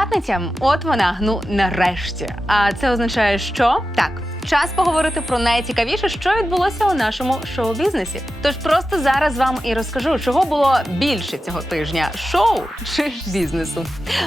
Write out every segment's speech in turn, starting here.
П'ятниця, от вона, ну нарешті. А це означає, що так. Час поговорити про найцікавіше, що відбулося у нашому шоу-бізнесі. Тож просто зараз вам і розкажу, чого було більше цього тижня: шоу чи ж бізнесу.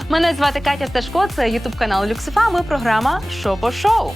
Мене звати Катя Сташко, це ютуб канал Люксифа. Ми програма «Що по шоу.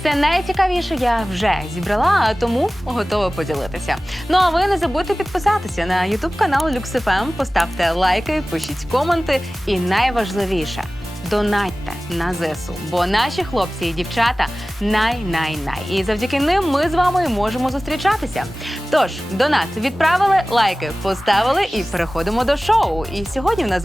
Все найцікавіше я вже зібрала, а тому готова поділитися. Ну а ви не забудьте підписатися на ютуб канал LuxFM, поставте лайки, пишіть коменти і найважливіше. Донатьте на ЗСУ, бо наші хлопці і дівчата най-най-най. І завдяки ним ми з вами можемо зустрічатися. Тож, донат відправили, лайки поставили і переходимо до шоу. І сьогодні в нас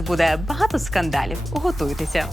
буде багато скандалів. Готуйтеся.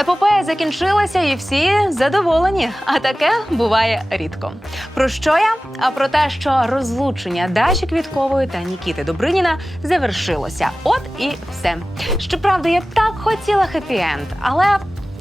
Епопея закінчилася, і всі задоволені. А таке буває рідко. Про що я? А про те, що розлучення Даші Квіткової та Нікіти Добриніна завершилося. От і все. Щоправда, я так хотіла хеппі-енд, але.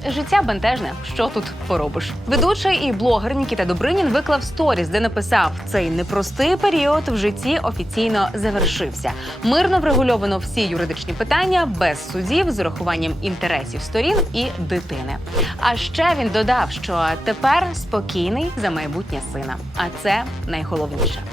Життя бентежне, що тут поробиш? Ведучий і блогер Нікіта Добринін виклав сторіс, де написав: цей непростий період в житті офіційно завершився. Мирно врегульовано всі юридичні питання без судів з урахуванням інтересів сторін і дитини. А ще він додав, що тепер спокійний за майбутнє сина, а це найголовніше.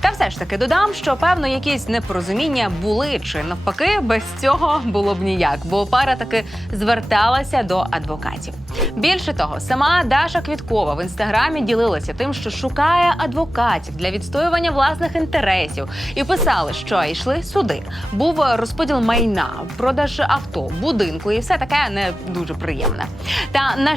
Та все ж таки додам, що певно якісь непорозуміння були чи навпаки без цього було б ніяк, бо пара таки зверталася до адвокатів. Більше того, сама Даша Квіткова в інстаграмі ділилася тим, що шукає адвокатів для відстоювання власних інтересів, і писали, що йшли суди. Був розподіл майна, продаж авто, будинку і все таке не дуже приємне. Та на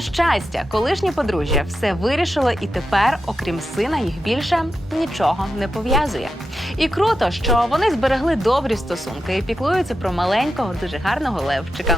щастя, колишнє подружжя все вирішило, і тепер, окрім сина, їх більше нічого не пов'язує. І круто, що вони зберегли добрі стосунки і піклуються про маленького, дуже гарного левчика.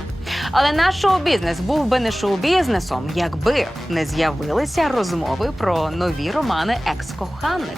Але наш шоу-бізнес був би не шоу-бізнесом, якби не з'явилися розмови про нові романи екс-коханих.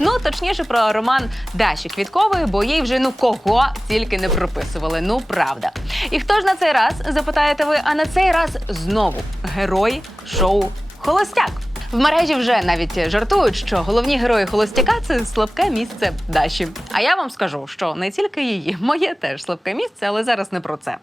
Ну точніше про роман Даші Квіткової, бо їй вже ну кого тільки не прописували. Ну правда. І хто ж на цей раз запитаєте ви? А на цей раз знову герой шоу Холостяк. В мережі вже навіть жартують, що головні герої холостяка це слабке місце Даші. А я вам скажу, що не тільки її, моє теж слабке місце, але зараз не про це.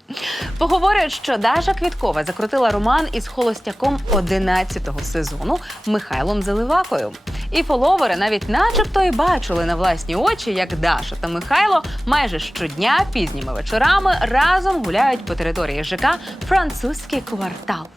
Поговорюють, що Даша Квіткова закрутила роман із холостяком 11-го сезону Михайлом Заливакою. І фоловери навіть начебто і бачили на власні очі, як Даша та Михайло майже щодня пізніми вечорами разом гуляють по території ЖК Французький квартал.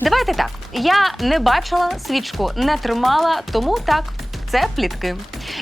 Давайте так. Я не бачила, свічку не тримала, тому так, це плітки.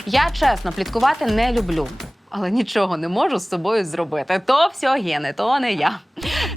Я чесно пліткувати не люблю. Але нічого не можу з собою зробити. То все гени, то не я.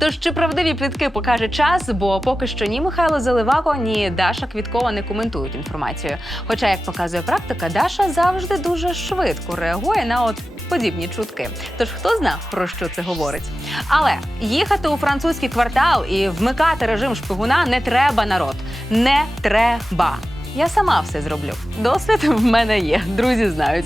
Тож чи правдиві плітки покаже час, бо поки що ні Михайло Заливако, ні Даша Квіткова не коментують інформацію. Хоча, як показує практика, Даша завжди дуже швидко реагує на от подібні чутки. Тож хто зна, про що це говорить. Але їхати у французький квартал і вмикати режим шпигуна не треба народ. Не треба. Я сама все зроблю. Досвід в мене є, друзі знають.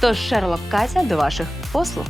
Тож Шерлок Катя до ваших послуг.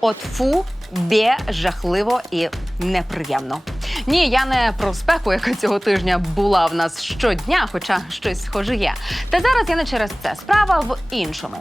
От фу, бє, жахливо і неприємно. Ні, я не про спеку, яка цього тижня була в нас щодня, хоча щось схоже є. Та зараз я не через це. Справа в іншому.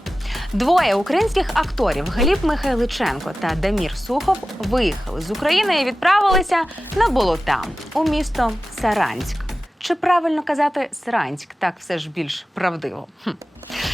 Двоє українських акторів Гліб Михайличенко та Дамір Сухов виїхали з України і відправилися на болота у місто Саранськ. Чи правильно казати Саранськ? Так все ж більш правдиво. Хм.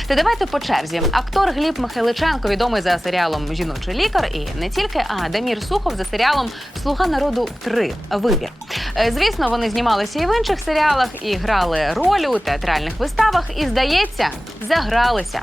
Та давайте по черзі. Актор Гліб Михайличенко відомий за серіалом Жіночий лікар і не тільки, а Дамір Сухов за серіалом Слуга народу 3. Вибір. Е, Звісно, вони знімалися і в інших серіалах, і грали ролі у театральних виставах, і, здається, загралися.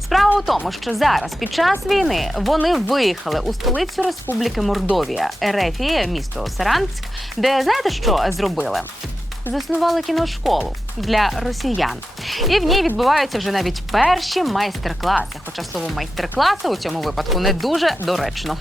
Справа у тому, що зараз, під час війни, вони виїхали у столицю Республіки Мордовія, Ерефії, місто Саранськ, де знаєте, що зробили? Заснували кіношколу для росіян. І в ній відбуваються вже навіть перші майстер-класи. Хоча слово майстер-класи у цьому випадку не дуже доречно.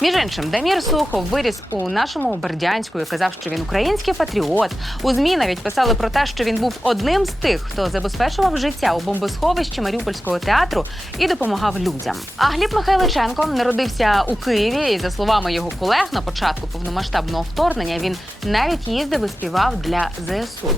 Між іншим, Дамір Сухов виріс у нашому Бердянську і казав, що він український патріот. У змі навіть писали про те, що він був одним з тих, хто забезпечував життя у бомбосховищі Маріупольського театру і допомагав людям. А Гліб Михайличенко народився у Києві, і за словами його колег, на початку повномасштабного вторгнення він навіть їздив і співав для ЗСУ.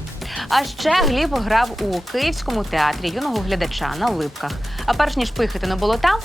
А ще Гліб грав у Київському театрі юного глядача на липках. А перш ніж пихати на болота,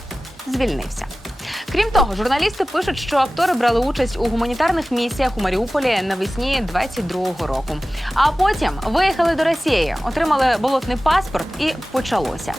звільнився. Крім того, журналісти пишуть, що актори брали участь у гуманітарних місіях у Маріуполі навесні 22-го року. А потім виїхали до Росії, отримали болотний паспорт і почалося.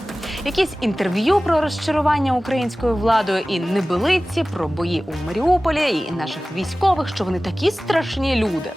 Якісь інтерв'ю про розчарування українською владою і небилиці про бої у Маріуполі і наших військових, що вони такі страшні люди.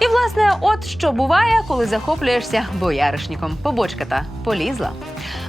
І власне, от що буває, коли захоплюєшся бояришником. Побочка та полізла.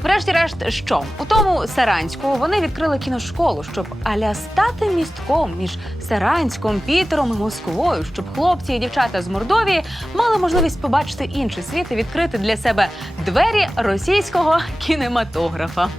Врешті-решт, що у тому Саранську вони відкрили кіношколу, щоб аля стати містком між Саранськом, Пітером і Москвою, щоб хлопці і дівчата з Мордовії мали можливість побачити інший світ і відкрити для себе двері російського кінематографа.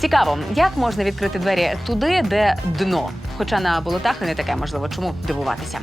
Цікаво, як можна відкрити двері туди, де дно. Хоча на болотах і не таке можливо, чому дивуватися.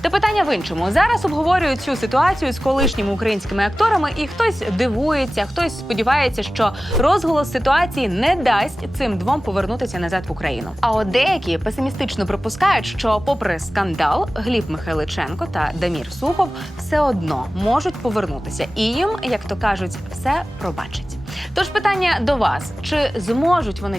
Та питання в іншому. Зараз обговорюють цю ситуацію з колишніми українськими акторами, і хтось дивується, хтось сподівається, що розголос ситуації не дасть цим двом повернутися назад в Україну. А от деякі песимістично припускають, що, попри скандал, Гліб Михайличенко та Дамір Сухов все одно можуть повернутися, і їм, як то кажуть, все пробачать. Тож питання до вас: чи зможуть вони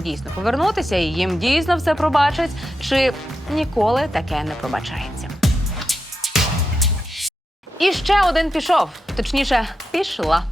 дійсно повернутися, і їм дійсно все пробачать, чи ніколи таке не пробачається? І ще один пішов, точніше, пішла.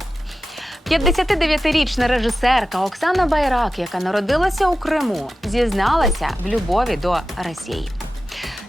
59-річна режисерка Оксана Байрак, яка народилася у Криму, зізналася в любові до Росії.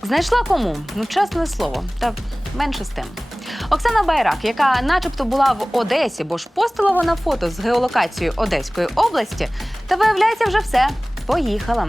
Знайшла кому? Ну, чесне слово, та менше з тим. Оксана Байрак, яка начебто була в Одесі, бо ж постила вона фото з геолокацією Одеської області, та виявляється, вже все. Поїхала.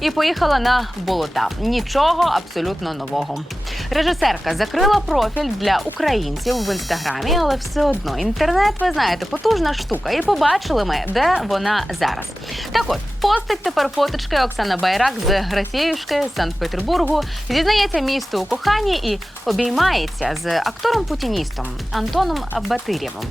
І поїхала на болота. Нічого абсолютно нового. Режисерка закрила профіль для українців в інстаграмі, але все одно інтернет, ви знаєте, потужна штука. І побачили ми, де вона зараз. Так от постить тепер фоточки Оксана Байрак з Грасіївшки, Санкт-Петербургу, зізнається місту у коханні і обіймається з актором-путіністом Антоном Батирєвим.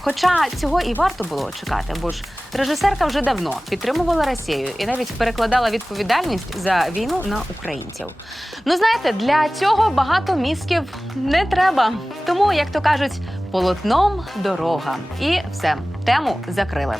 Хоча цього і варто було чекати, бо ж режисерка вже давно підтримувала Росію і навіть перекладала відповідальність за війну на українців. Ну знаєте, для цього багато мізків не треба. Тому, як то кажуть, полотном дорога. І все, тему закрили.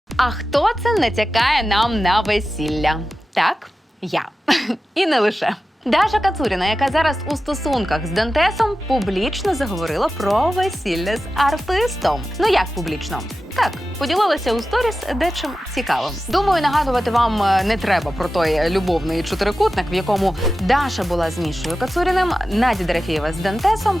А хто це натякає нам на весілля? Так, я. І не лише. Даша Кацуріна, яка зараз у стосунках з Дантесом, публічно заговорила про весілля з артистом. Ну як публічно? Так, поділилася у сторіс дечим цікавим. Думаю, нагадувати вам е, не треба про той любовний чотирикутник, в якому Даша була з Мішою Кацуріним, Надя Дорофєєва з Дантесом.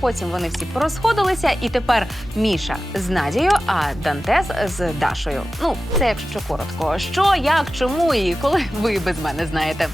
Потім вони всі порозходилися, і тепер Міша з Надією, а Дантес з Дашою. Ну, це якщо коротко. Що, як, чому і коли ви без мене знаєте.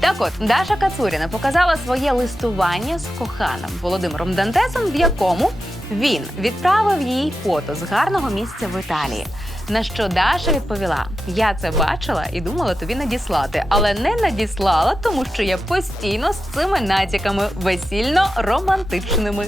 Так от Даша Кацуріна показала своє листування з коханим Володимиром Дантесом, в якому він відправив їй фото з гарного місця в Італії. На що Даша відповіла: Я це бачила і думала тобі надіслати, але не надіслала, тому що я постійно з цими натяками весільно-романтичними.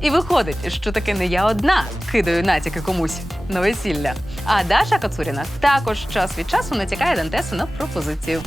І виходить, що таки не я одна кидаю натяки комусь на весілля. А Даша Кацуріна також час від часу натякає Дантесу на пропозицію.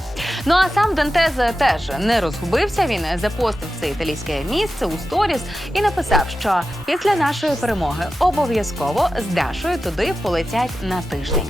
Ну а сам Дантез теж не розгубився. Він запостив це італійське місце у сторіс і написав, що після нашої перемоги обов'язково з Дашою туди полетять на тиждень.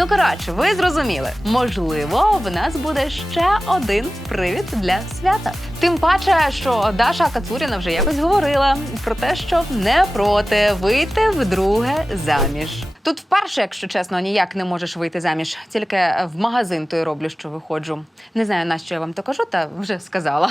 Ну коротше, ви зрозуміли, можливо, в нас буде ще один привід для свята. Тим паче, що Даша Кацуріна вже якось говорила про те, що не проти вийти вдруге заміж. Тут вперше, якщо чесно, ніяк не можеш вийти заміж, тільки в магазин то й роблю, що виходжу. Не знаю, на що я вам то кажу, та вже сказала.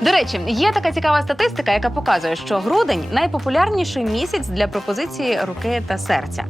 До речі, є така цікава статистика, яка показує, що грудень найпопулярніший місяць для пропозиції руки та серця.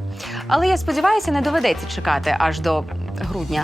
Але я сподіваюся, не доведеться чекати аж до грудня.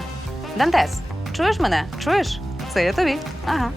Дантес, чуєш мене? Чуєш? Це я тобі. Ага.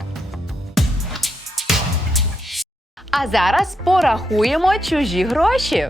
А зараз порахуємо чужі гроші.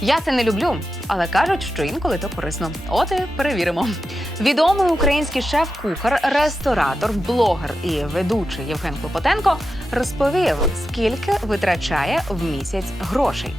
Я це не люблю, але кажуть, що інколи то корисно. От і перевіримо. Відомий український шеф-кухар, ресторатор, блогер і ведучий Євген Клопотенко розповів, скільки витрачає в місяць грошей.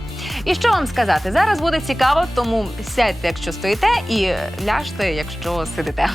І що вам сказати? Зараз буде цікаво, тому сядьте, якщо стоїте, і ляжте, якщо сидите.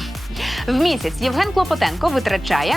В місяць Євген Клопотенко витрачає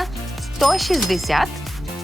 160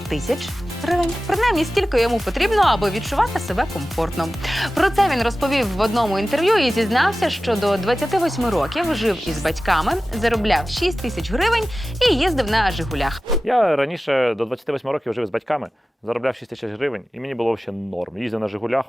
тисяч Принаймні стільки йому потрібно, аби відчувати себе комфортно. Про це він розповів в одному інтерв'ю і зізнався, що до 28 років жив із батьками, заробляв 6 тисяч гривень і їздив на Жигулях. Я раніше до 28 років жив з батьками, заробляв 6 тисяч гривень, і мені було ще норм. Їздив на Жигулях.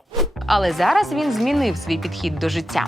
Але зараз він змінив свій підхід до життя.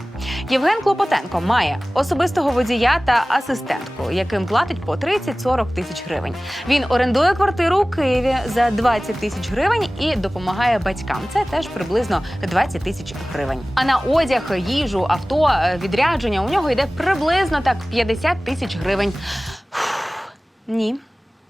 Євген Клопотенко має особистого водія та асистентку, яким платить по 30-40 тисяч гривень. Він орендує квартиру у Києві за 20 тисяч гривень і допомагає батькам. Це теж приблизно 20 тисяч гривень. А на одяг, їжу, авто, відрядження у нього йде приблизно так 50 тисяч гривень. Фух. Ні,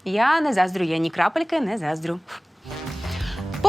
я не заздрю, я ні крапельки не заздрю.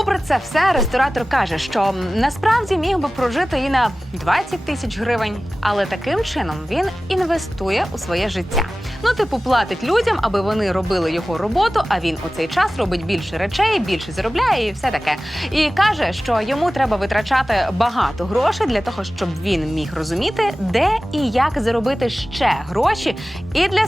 Попри це все, ресторатор каже, що насправді міг би прожити і на 20 тисяч гривень, але таким чином він інвестує у своє життя. Ну, типу, платить людям, аби вони робили його роботу, а він у цей час робить більше речей, більше заробляє і все таке. І каже, що йому треба витрачати багато грошей для того, щоб він міг розуміти, де і як заробити ще гроші і для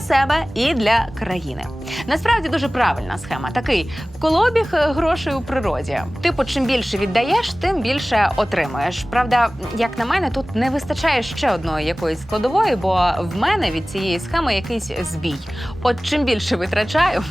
себе, і для країни. Насправді дуже правильна схема. Такий колобіг е, грошей у природі. Типу, чим більше віддаєш, тим більше отримуєш. Правда, як на мене, тут не вистачає ще одної якоїсь складової, бо в мене від цієї схеми якийсь збій. От чим більше витрачаю.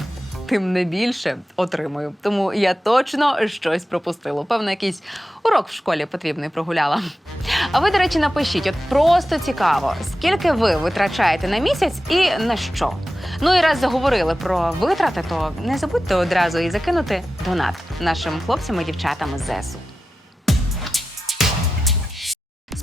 Тим не більше отримую. Тому я точно щось пропустила. Певно, якийсь урок в школі потрібний прогуляла. А ви, до речі, напишіть, от просто цікаво, скільки ви витрачаєте на місяць і на що. Ну і раз заговорили про витрати, то не забудьте одразу і закинути донат нашим хлопцям і дівчатам з ЗСУ.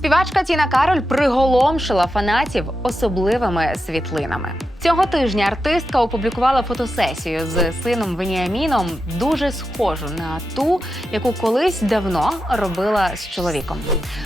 Співачка Тіна Кароль приголомшила фанатів особливими світлинами. Цього тижня артистка опублікувала фотосесію з сином Веніаміном, дуже схожу на ту, яку колись давно робила з чоловіком.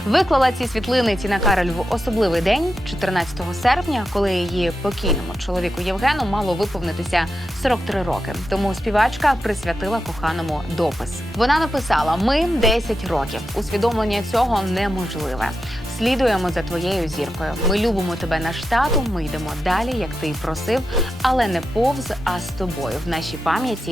Виклала ці світлини Тіна Кароль в особливий день, 14 серпня, коли її покійному чоловіку Євгену мало виповнитися 43 роки. Тому співачка присвятила коханому допис. Вона написала: Ми 10 років. Усвідомлення цього неможливе. Слідуємо за твоєю зіркою. Ми любимо тебе на штату. Ми йдемо далі, як ти й просив, але не повз, а з тобою в нашій пам'яті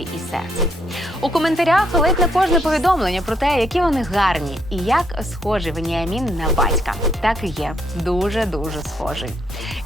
і серці. У коментарях ледь не кожне повідомлення про те, які вони гарні і як схожий Веніамін на батька. Так і є, дуже дуже схожий.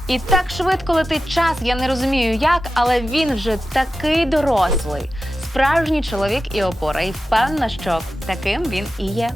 І так швидко летить час. Я не розумію, як, але він вже такий дорослий, справжній чоловік і опора. І впевнена, що таким він і є.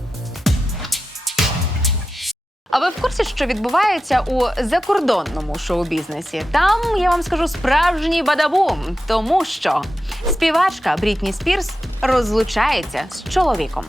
А ви в курсі, що відбувається у закордонному шоу-бізнесі? Там я вам скажу справжній бадабум, тому що співачка Брітні Спірс розлучається з чоловіком.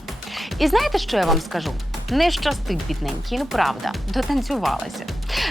І знаєте, що я вам скажу? Не щастить бідненький, ну правда, дотанцювалася.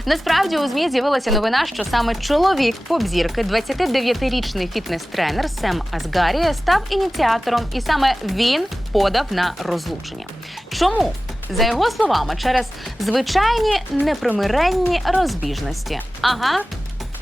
Насправді у змі з'явилася новина, що саме чоловік поп-зірки, 29-річний фітнес-тренер Сем Асгарі, став ініціатором, і саме він подав на розлучення. Чому? За його словами, через звичайні непримиренні розбіжності. Ага,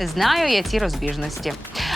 знаю я ці розбіжності.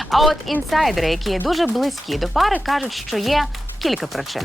А от інсайдери, які дуже близькі до пари, кажуть, що є кілька причин.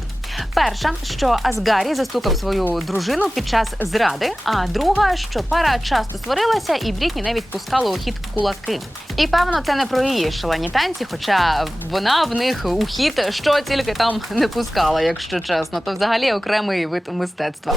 Перша, що Асгарі застукав свою дружину під час зради. А друга, що пара часто сварилася, і Брітні навіть пускала у хід кулаки. І певно, це не про її шалені танці, хоча вона в них у хід що тільки там не пускала, якщо чесно, то взагалі окремий вид мистецтва.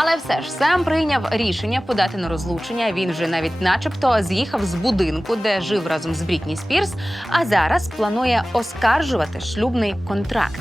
Але все ж Сем прийняв рішення подати на розлучення. Він вже навіть, начебто, з'їхав з будинку, де жив разом з Брітні Спірс, а зараз планує оскаржувати шлюбний контракт.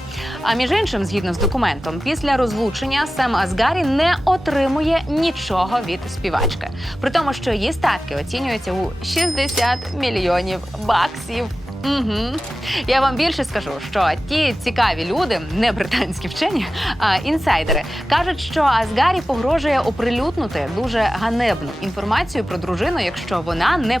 А між іншим, згідно з документом, після розлучення Сем Асгарі не отримує нічого від співачки, при тому, що її статки оцінюються у 60 мільйонів баксів. Угу. Я вам більше скажу, що ті цікаві люди, не британські вчені, а інсайдери, кажуть, що Асгарі погрожує оприлюднити дуже ганебну інформацію про дружину, якщо вона не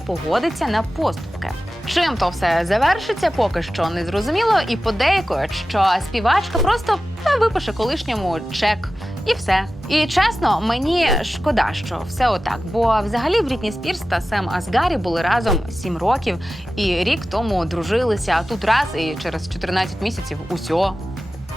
погодиться на поступки. Чим то все завершиться, поки що не зрозуміло, і подейкують, що співачка просто е, випише колишньому чек. І все. І чесно, мені шкода, що все отак. Бо взагалі Брітні Спірс та Сем Асгарі були разом 7 років, і рік тому дружилися, а тут раз і через 14 місяців усьо.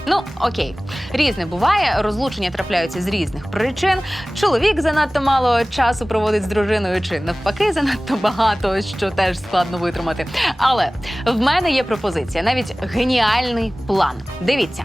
Ну, окей, різне буває. Розлучення трапляються з різних причин. Чоловік занадто мало часу проводить з дружиною, чи навпаки, занадто багато, що теж складно витримати. Але в мене є пропозиція, навіть геніальний план. Дивіться.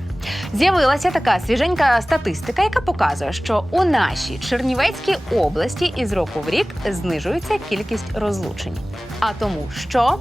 З'явилася така свіженька статистика, яка показує, що у нашій Чернівецькій області із року в рік знижується кількість розлучень. А тому що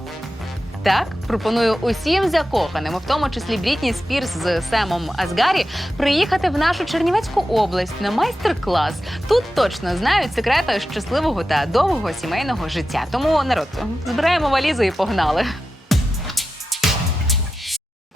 так, пропоную усім закоханим, в тому числі Брітні Спірс з Семом Асгарі, приїхати в нашу Чернівецьку область на майстер-клас. Тут точно знають секрети щасливого та довгого сімейного життя. Тому народ, збираємо валізи і погнали.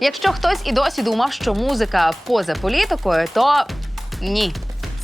Якщо хтось і досі думав, що музика поза політикою, то ні,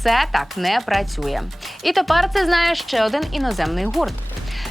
це так не працює. І тепер це знає ще один іноземний гурт.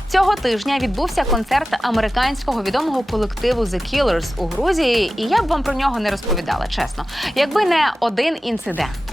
Цього тижня відбувся концерт американського відомого колективу The Killers у Грузії, і я б вам про нього не розповідала, чесно, якби не один інцидент.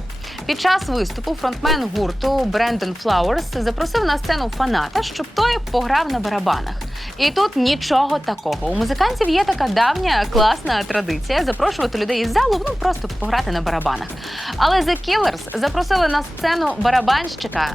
Під час виступу фронтмен гурту Брендон Флауерс запросив на сцену фаната, щоб той пограв на барабанах. І тут нічого такого. У музикантів є така давня класна традиція запрошувати людей із залу, ну просто пограти на барабанах. Але The Killers запросили на сцену барабанщика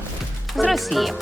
з Росії.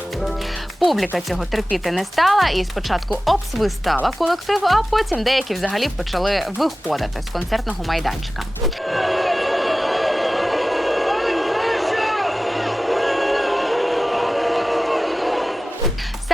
Публіка цього терпіти не стала, і спочатку обсвистала колектив, а потім деякі взагалі почали виходити з концертного майданчика.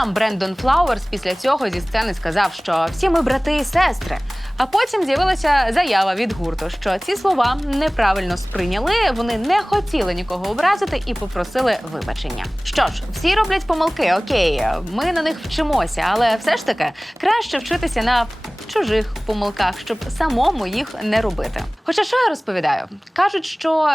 Сам Брендон Флауерс після цього зі сцени сказав, що всі ми брати і сестри. А потім з'явилася заява від гурту, що ці слова неправильно сприйняли. Вони не хотіли нікого образити і попросили вибачення. Що ж, всі роблять помилки, окей, ми на них вчимося, але все ж таки краще вчитися на чужих помилках, щоб самому їх не робити. Хоча що я розповідаю? кажуть, що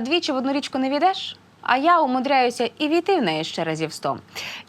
двічі в одну річку не війдеш. А я умудряюся і війти в неї ще разів сто.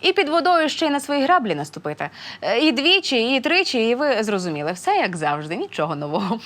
І під водою ще й на свої граблі наступити. Е, І двічі, і тричі, і ви зрозуміли, все як завжди, нічого нового.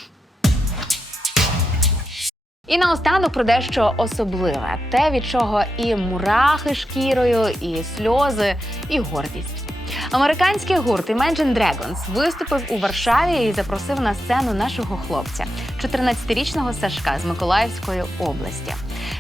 І наостанок про дещо особливе: те, від чого і мурахи шкірою, і сльози, і гордість. Американський гурт Imagine Dragons виступив у Варшаві і запросив на сцену нашого хлопця, 14-річного Сашка з Миколаївської області.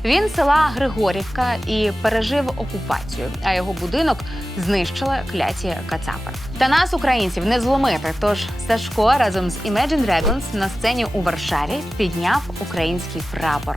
Він села Григорівка і пережив окупацію, а його будинок знищили кляті кацапи. Та нас, українців, не зломити. Тож Сашко разом з Imagine Dragons на сцені у Варшаві підняв український прапор.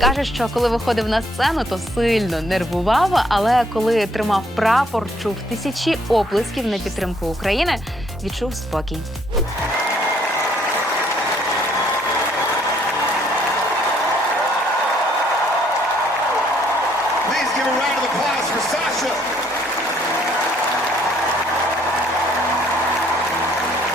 Каже, що коли виходив на сцену, то сильно нервував, але коли тримав прапор, чув тисячі оплесків на підтримку України, відчув спокій.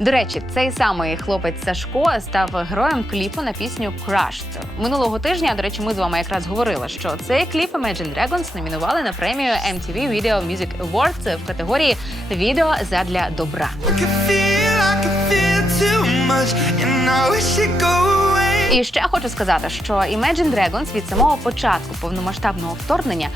До речі, цей самий хлопець Сашко став героєм кліпу на пісню Crushed. Минулого тижня, до речі, ми з вами якраз говорили, що цей кліп Imagine Dragons номінували на премію MTV Video Music Awards в категорії Відео задля добра. I could feel, I could feel too much, and I wish. І ще хочу сказати, що Imagine Dragons від самого початку повномасштабного вторгнення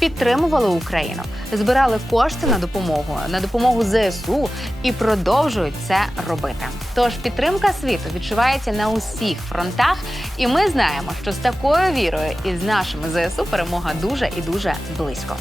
підтримували Україну, збирали кошти на допомогу, на допомогу ЗСУ і продовжують це робити. Тож підтримка світу відчувається на усіх фронтах, і ми знаємо, що з такою вірою і з нашими ЗСУ перемога дуже і дуже близько.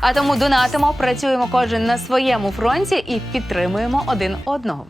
А тому донатимо, працюємо кожен на своєму фронті і підтримуємо один одного.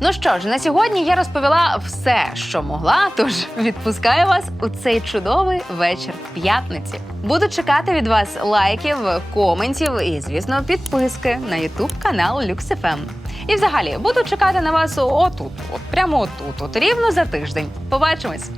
Ну що ж, на сьогодні я розповіла все, що могла. Тож відпускаю вас у цей чудовий вечір п'ятниці. Буду чекати від вас лайків, коментів і, звісно, підписки на Ютуб канал LuxFM. І взагалі буду чекати на вас отут, от прямо отут, от рівно за тиждень. Побачимось!